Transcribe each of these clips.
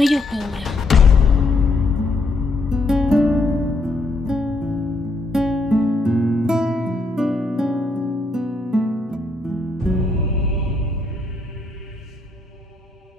Ma io ho paura.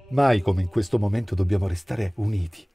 Mai come in questo momento dobbiamo restare uniti.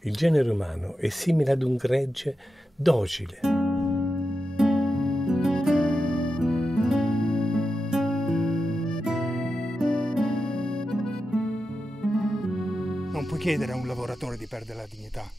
Il genere umano è simile ad un gregge docile. Non puoi chiedere a un lavoratore di perdere la dignità.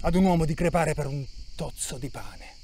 Ad un uomo di crepare per un tozzo di pane.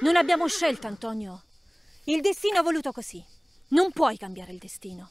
Non abbiamo scelta, Antonio. Il destino ha voluto così. Non puoi cambiare il destino.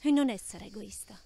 E non essere egoista.